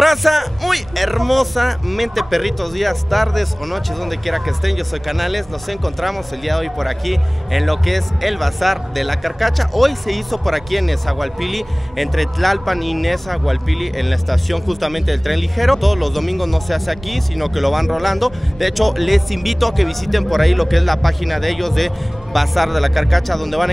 Raza muy hermosamente perritos días, tardes o noches donde quiera que estén, yo soy Canales, nos encontramos el día de hoy por aquí en lo que es el Bazar de la Carcacha. Hoy se hizo por aquí en Nezahualpili, entre Tlalpan y Nezahualpili, en la estación justamente del tren ligero. Todos los domingos no se hace aquí, sino que lo van rolando. De hecho, les invito a que visiten por ahí lo que es la página de ellos de Bazar de la Carcacha, donde van a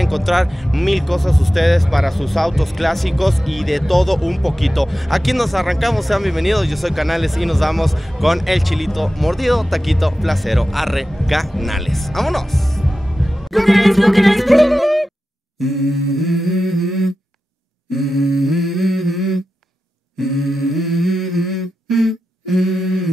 encontrar mil cosas ustedes para sus autos clásicos y de todo un poquito. Aquí nos arrancamos, sean bienvenidos, yo soy Canales y nos vamos con el chilito mordido, taquito, placero, arre, Canales. ¡Vámonos!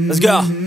Let's go.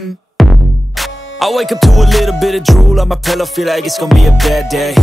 Wake up to a little bit of drool on my pillow, feel like it's gonna be a bad day.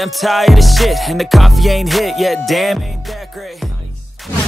I'm tired of shit, and the coffee ain't hit yet, damn.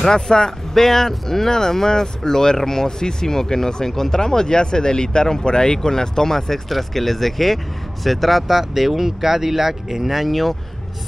Raza, vean nada más lo hermosísimo que nos encontramos. Ya se delitaron por ahí con las tomas extras que les dejé. Se trata de un Cadillac en año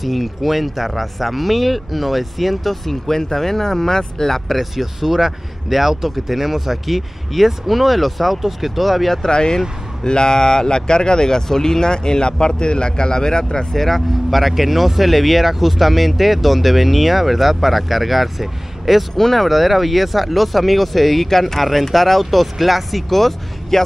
50, raza. 1950. Vean nada más la preciosura de auto que tenemos aquí. Y es uno de los autos que todavía traen la, carga de gasolina en la parte de la calavera trasera para que no se le viera justamente donde venía, ¿verdad? Para cargarse. Es una verdadera belleza. Los amigos se dedican a rentar autos clásicos, ya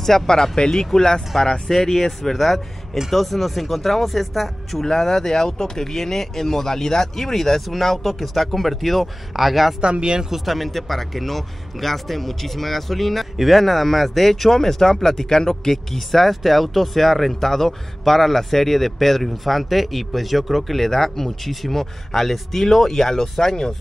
sea para películas, para series, ¿verdad? Entonces nos encontramos esta chulada de auto que viene en modalidad híbrida. Es un auto que está convertido a gas también justamente para que no gaste muchísima gasolina. Y vean nada más, de hecho me estaban platicando que quizá este auto sea rentado para la serie de Pedro Infante y pues yo creo que le da muchísimo al estilo y a los años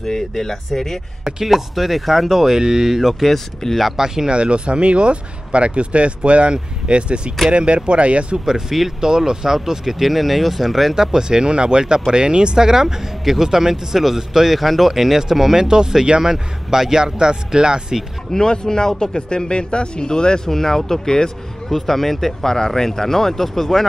de, la serie. Aquí les estoy dejando lo que es la página de los amigos para que ustedes puedan, este, si quieren ver por allá su perfil, todos los autos que tienen ellos en renta, pues se den una vuelta por ahí en Instagram, que justamente se los estoy dejando en este momento, se llaman Vallartas Classic. No es un auto que esté en venta, sin duda es un auto que es justamente para renta, ¿no? Entonces, pues bueno,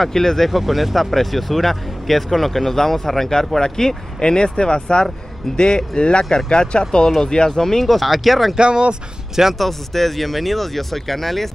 aquí les dejo con esta preciosura que es con lo que nos vamos a arrancar por aquí en este bazar de la carcacha todos los días domingos. Aquí arrancamos. Sean todos ustedes bienvenidos. Yo soy Canales.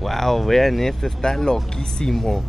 Wow, vean, este está loquísimo.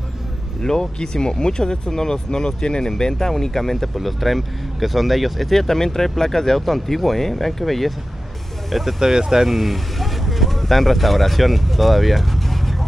Loquísimo. Muchos de estos no los, no los tienen en venta, únicamente pues los traen que son de ellos. Este ya también trae placas de auto antiguo, ¿eh? Vean qué belleza. Este todavía está en, está en restauración todavía.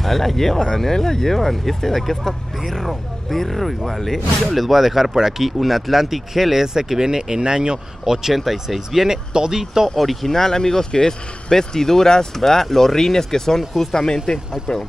Ahí la llevan, ahí la llevan. Este de aquí está perro, perro igual, ¿eh? Yo les voy a dejar por aquí un Atlantic GLS que viene en año 86. Viene todito original, amigos, que es vestiduras, ¿verdad? Los rines que son justamente, ay, perdón,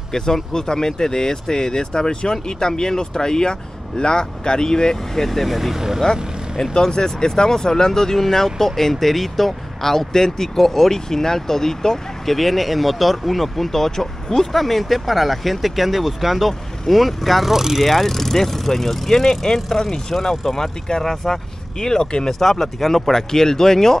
que son justamente de, este, de esta versión y también los traía la Caribe GT, me dijo, ¿verdad? Entonces, estamos hablando de un auto enterito, auténtico, original todito, que viene en motor 1.8, justamente para la gente que ande buscando un carro ideal de sus sueños. Viene en transmisión automática, raza. Y lo que me estaba platicando por aquí el dueño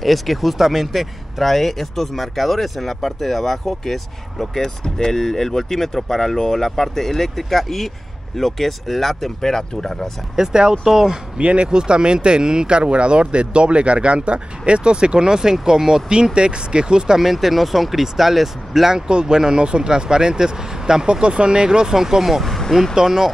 es que justamente trae estos marcadores en la parte de abajo, que es lo que es el, voltímetro para la parte eléctrica y lo que es la temperatura, raza. Este auto viene justamente en un carburador de doble garganta. Estos se conocen como Tintex, que justamente no son cristales blancos, bueno, no son transparentes, tampoco son negros, son como un tono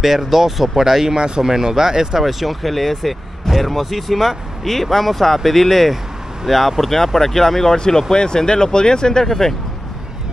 verdoso por ahí más o menos, ¿va? Esta versión GLS hermosísima y vamos a pedirle la oportunidad por aquí al amigo a ver si lo puede encender. ¿Lo podría encender, jefe?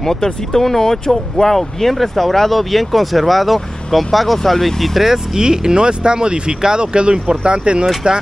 Motorcito 1.8, wow, bien restaurado, bien conservado, con pagos al 23 y no está modificado, que es lo importante, no está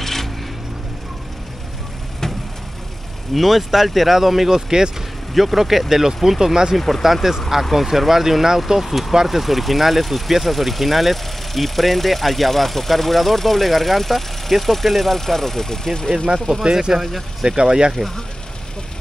no está alterado, amigos, que es yo creo que de los puntos más importantes a conservar de un auto, sus partes originales, sus piezas originales y prende al llavazo. Carburador doble garganta, que esto que le da al carro, jefe? que es, es más potencia más de caballaje. de caballaje. Ajá.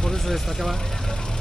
Por eso destacaba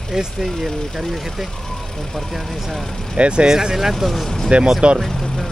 este y el Caribe GT compartían esa, Ese es adelanto de motor. momento, claro,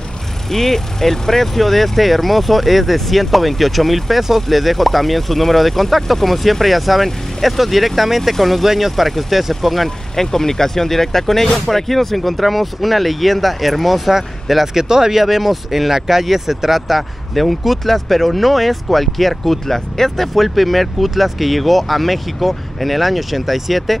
sí. Y el precio de este hermoso es de 128 mil pesos. Les dejo también su número de contacto. Como siempre, ya saben, Esto es directamente con los dueños para que ustedes se pongan en comunicación directa con ellos. Por aquí nos encontramos una leyenda hermosa de las que todavía vemos en la calle. Se trata de un Cutlass, pero no es cualquier Cutlass. Este fue el primer Cutlass que llegó a México en el año 87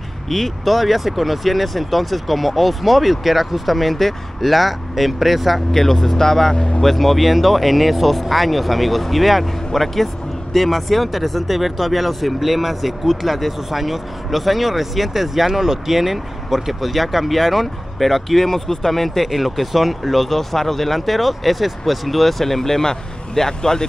y todavía se conocía en ese entonces como Oldsmobile, que era justamente la empresa que los estaba pues moviendo en esos años, amigos. Y vean, por aquí es demasiado interesante ver todavía los emblemas de Cutlass de esos años. Los años recientes ya no lo tienen porque pues ya cambiaron, pero aquí vemos justamente en lo que son los dos faros delanteros. Ese es pues sin duda es el emblema de actual de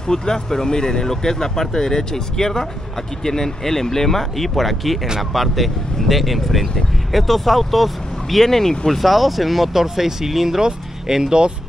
Cutlass, pero miren en lo que es la parte derecha e izquierda, aquí tienen el emblema y por aquí en la parte de enfrente. Estos autos vienen impulsados en un motor 6 cilindros en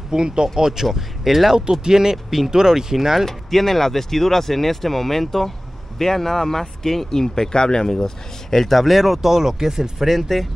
2.8. El auto tiene pintura original, tienen las vestiduras en este momento. Vean nada más que impecable, amigos. El tablero, todo lo que es el frente,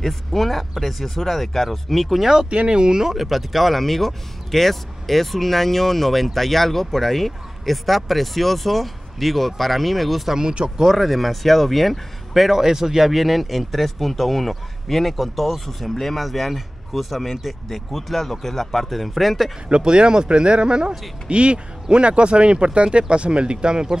es una preciosura de carros. Mi cuñado tiene uno, le platicaba al amigo, que es, es un año 90 y algo por ahí. Está precioso, digo, para mí me gusta mucho, corre demasiado bien, pero esos ya vienen en 3.1. Viene con todos sus emblemas, vean justamente de Cutlass, lo que es la parte de enfrente. ¿Lo pudiéramos prender, hermano? Sí. Y una cosa bien importante, pásame el dictamen, por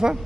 favor.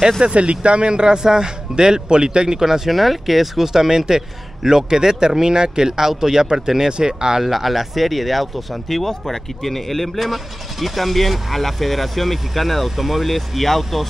Este es el dictamen raza del Politécnico Nacional, que es justamente lo que determina que el auto ya pertenece a la, a la, serie de autos antiguos. Por aquí tiene el emblema. Y también a la Federación Mexicana de Automóviles y Autos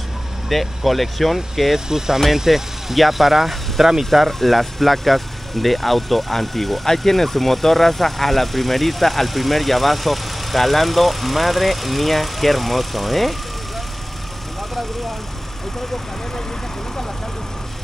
de Colección, que es justamente ya para tramitar las placas de auto antiguo. Ahí tienen su motor raza a la primerita, al primer llavazo, calando. Madre mía, qué hermoso, ¿eh?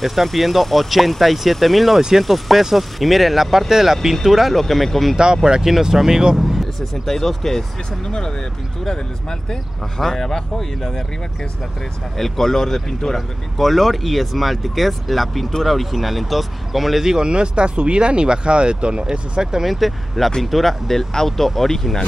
Están pidiendo 87.900 pesos. Y miren, la parte de la pintura, lo que me comentaba por aquí nuestro amigo, 62 que es Es el número de pintura del esmalte Ajá. de abajo y la de arriba que es la 3. el color de pintura. color de pintura. Color y esmalte, que es la pintura original. Entonces, como les digo, no está subida ni bajada de tono. Es exactamente la pintura del auto original.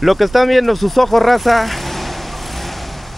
Lo que están viendo sus ojos, raza,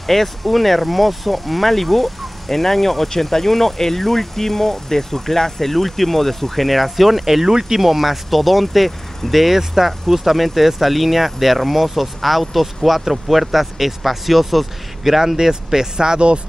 es un hermoso Malibu en año 81, el último de su clase, el último de su generación, el último mastodonte de esta, justamente de esta línea de hermosos autos, cuatro puertas, espaciosos, grandes, pesados.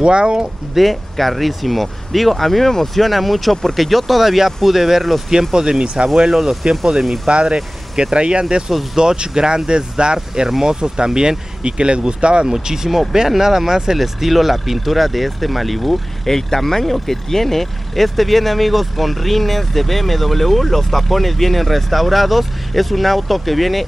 Wow, de carrísimo. Digo, a mí me emociona mucho porque yo todavía pude ver los tiempos de mis abuelos, los tiempos de mi padre, que traían de esos Dodge grandes, Dart hermosos también y que les gustaban muchísimo. Vean nada más el estilo, la pintura de este Malibu, el tamaño que tiene. Este viene amigos con rines de BMW, los tapones vienen restaurados. Es un auto que viene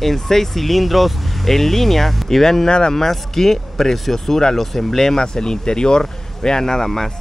en 6 cilindros en línea y vean nada más qué preciosura, los emblemas, el interior, vean nada más.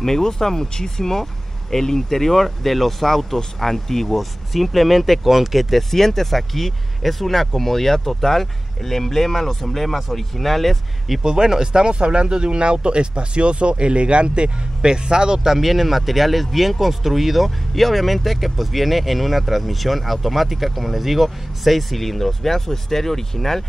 Me gusta muchísimo el interior de los autos antiguos. Simplemente con que te sientes aquí es una comodidad total. El emblema, los emblemas originales. Y pues bueno, estamos hablando de un auto espacioso, elegante, pesado también en materiales, bien construido. Y obviamente que pues viene en una transmisión automática, como les digo, 6 cilindros. Vean su estéreo original.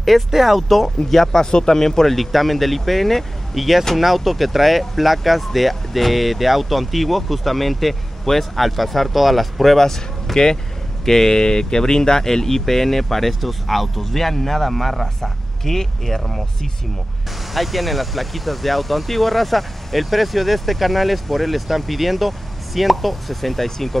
Este auto ya pasó también por el dictamen del IPN y ya es un auto que trae placas de, de, de auto antiguo, justamente pues al pasar todas las pruebas que, que, brinda el IPN para estos autos. Vean nada más raza, qué hermosísimo. Ahí tienen las plaquitas de auto antiguo raza. El precio de este canal es por él están pidiendo 165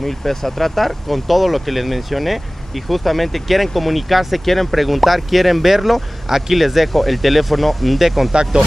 mil pesos a tratar con todo lo que les mencioné y justamente quieren comunicarse, quieren preguntar, quieren verlo, aquí les dejo el teléfono de contacto.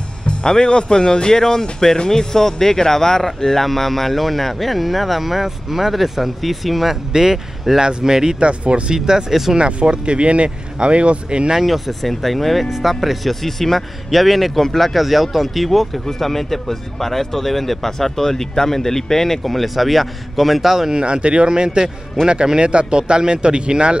Amigos, pues nos dieron permiso de grabar la mamalona. Vean nada más, Madre Santísima de las Meritas Forcitas. Es una Ford que viene, amigos, en año 69. Está preciosísima. Ya viene con placas de auto antiguo, que justamente pues para esto deben de pasar todo el dictamen del IPN, como les había comentado en- anteriormente. Una camioneta totalmente original,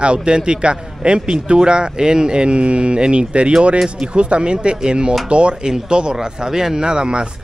auténtica, en pintura, en, interiores y justamente en motor, en todo, raza. Vean nada más.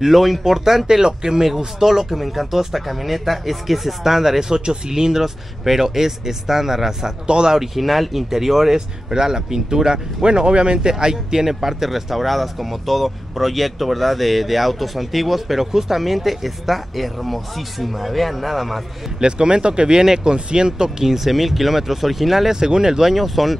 Lo importante, lo que me gustó, lo que me encantó de esta camioneta es que es estándar, es 8 cilindros, pero es estándar, raza, toda original, interiores, ¿verdad? La pintura. Bueno, obviamente ahí tiene partes restauradas como todo proyecto, ¿verdad? De, autos antiguos, pero justamente está hermosísima, vean nada más. Les comento que viene con 115 mil kilómetros originales, según el dueño son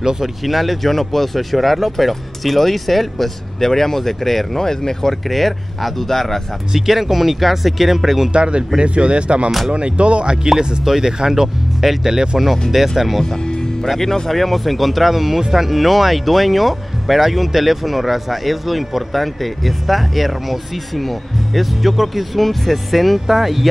los originales, yo no puedo cerciorarlo, pero si lo dice él, pues deberíamos de creer, ¿no? Es mejor creer a dudar, raza. Si quieren comunicarse, quieren preguntar del precio de esta mamalona y todo, aquí les estoy dejando el teléfono de esta hermosa. Por aquí nos habíamos encontrado un Mustang, no hay dueño, pero hay un teléfono, raza, es lo importante, está hermosísimo. Es, yo creo que es un 60 y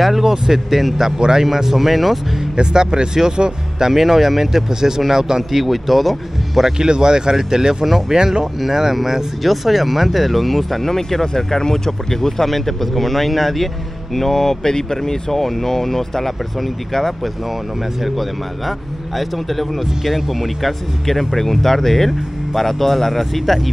algo 70 por ahí más o menos. Está precioso. También obviamente pues es un auto antiguo y todo. Por aquí les voy a dejar el teléfono. Véanlo, nada más. Yo soy amante de los Mustang. No me quiero acercar mucho porque justamente pues como no hay nadie, no pedí permiso o no, no está la persona indicada, pues no, no me acerco de más, ¿va? Ahí está un teléfono si quieren comunicarse, si quieren preguntar de él para toda la racita y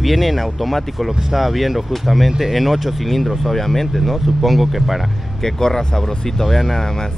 viene en automático lo que estaba viendo justamente en 8 cilindros obviamente, ¿no? Supongo que para que corra sabrosito, vean nada más.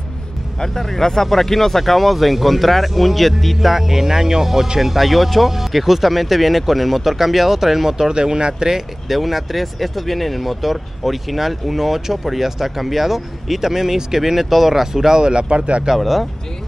Raza, por aquí nos acabamos de encontrar un Jetita en año 88 que justamente viene con el motor cambiado, trae el motor de una 3, de una 3. Estos vienen en el motor original 1.8, pero ya está cambiado y también me dice que viene todo rasurado de la parte de acá, ¿verdad? Sí.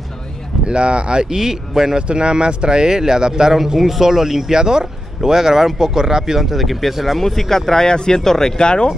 La, ah, y bueno, esto nada más trae, le adaptaron un solo limpiador. Lo voy a grabar un poco rápido antes de que empiece la música. Trae asiento recaro.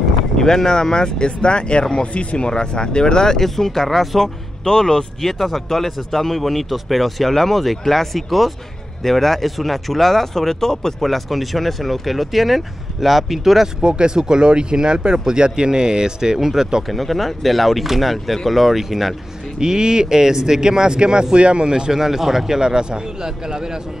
Vean nada más, está hermosísimo, raza. De verdad es un carrazo. Todos los Jetas actuales están muy bonitos, pero si hablamos de clásicos, de verdad es una chulada, sobre todo pues por las condiciones en lo que lo tienen. La pintura supongo que es su color original, pero pues ya tiene este un retoque, ¿no, canal? De la original, del color original. Y este, ¿qué más? ¿Qué más pudiéramos mencionarles por aquí a la raza? Las calaveras son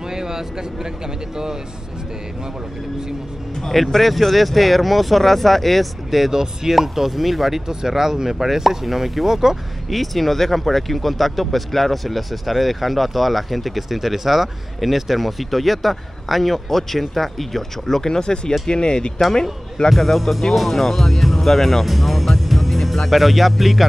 nuevas, casi prácticamente todo es este, nuevo lo que le pusimos. El precio de este hermoso raza es de 200 mil varitos cerrados, me parece, si no me equivoco. Y si nos dejan por aquí un contacto, pues claro, se les estaré dejando a toda la gente que esté interesada en este hermosito Jetta, año 88. Lo que no sé si ya tiene dictamen, placa de auto antiguo. todavía no. Todavía no. No, no tiene placa. Pero ya aplica,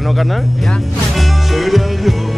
¿no, canal? Ya. Sería yo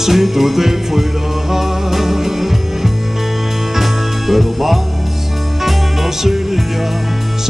si tú te fueras,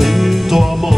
sin tu amor.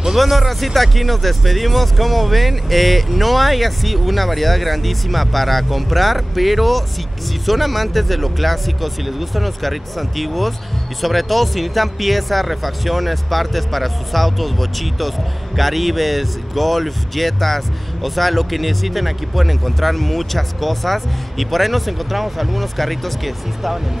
Pues bueno, aquí nos despedimos. Como ven, eh, no hay así una variedad grandísima para comprar, pero si, si son amantes de lo clásico, si les gustan los carritos antiguos y sobre todo si necesitan piezas, refacciones, partes para sus autos, bochitos, caribes, golf, jetas, o sea, lo que necesiten aquí pueden encontrar muchas cosas y por ahí nos encontramos algunos carritos que sí estaban en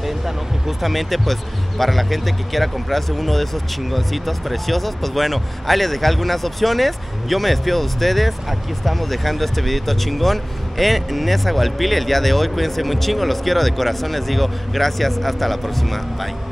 venta, ¿no? Que justamente pues para la gente que quiera comprarse uno de esos chingoncitos preciosos, pues bueno, ahí les dejé algunas opciones. Yo me despido de ustedes. Aquí estamos dejando este videito chingón en Nezahualpile el día de hoy. Cuídense muy chingo, los quiero de corazón. Les digo gracias. Hasta la próxima. Bye.